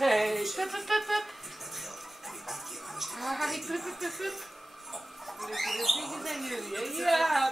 Hey, pup, pup, pup, pup. Harry, pup, pup, pup, pup. Dit zijn jullie, hè? Ja,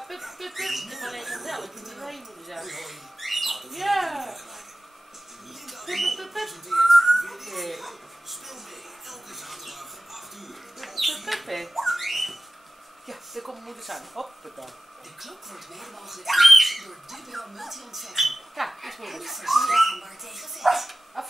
Moeder samen. Hoppata. De klok wordt mede mogelijk gemaakt door Dubro Multi-Ontvetter. Kijk, is moeder. Verzorgbaar tegen vet. Af.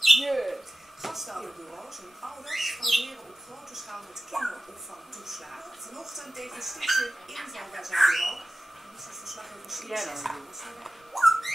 Yeah. Gastouderbureaus en ouders proberen op grote schaal met kinderopvangtoeslagen. Vanochtend deed justitie inval bij zijn bureau. En dit is verslaggever Ja, dan.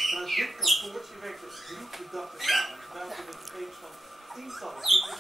Vanuit dit kantoortje werkt de drie bedachte samen. Gebruiken de gegevens van tientallen kinderen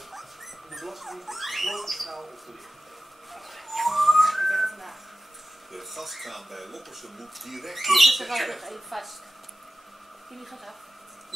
om de belastingdienst op grote schaal op te richten. En verder vandaag. De gaskraan bij Loppersen moet direct Ik zet er wel nog even vast. Jullie gaat af.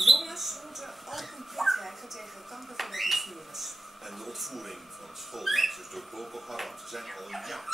Jongens moeten open prik krijgen tegen kankerverwekkend virus. En de ontvoering van schoolmeisjes door Boko Haram Ze zijn al een jaar.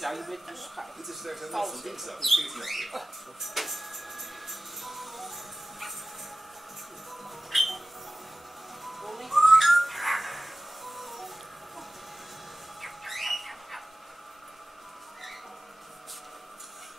Nou, je bent dus. Dit is de agenda van dinsdag 14 april.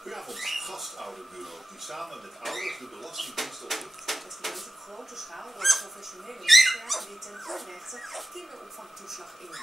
Goedenavond, gastouderbureau die samen met ouders de belastingdiensten opricht. Het gebeurt op grote schaal door professionele netwerken die ten kinderopvangtoeslag in.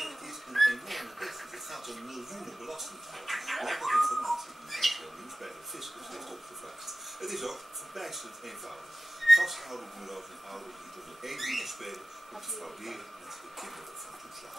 En het is een enorme kwestie. Het gaat om miljoenen belastinggeld. Blijkt uit informatie die RTL Nieuws bij de Fiscus heeft opgevraagd. Het is ook verbijsterend eenvoudig. Gastouderbureaus en ouders die onder één linie spelen om te frauderen met de kinderopvangtoeslag.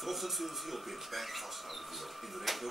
Vanochtend viel de viel binnen bij een gastouderbureau in de regio.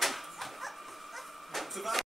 Te